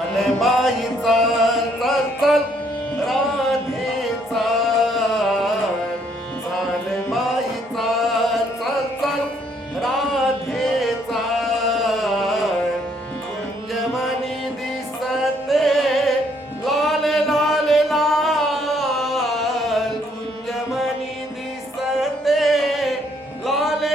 बाईचा चल चल. राम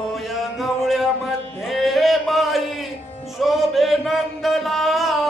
या गवळ्यामध्ये माई शोभे नंदला.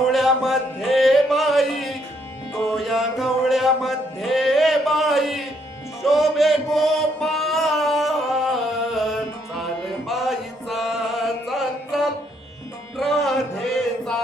गवळ्यामध्ये बाई गोया गवळ्यामध्ये बाई शोभे गोपाल. चाल बाईचा राधेचा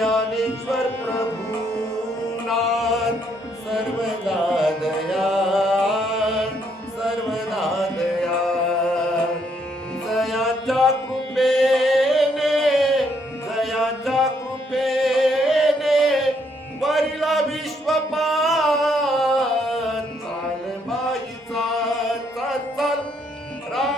ज्ञानेश्वर प्रभूनाथ सर्वदा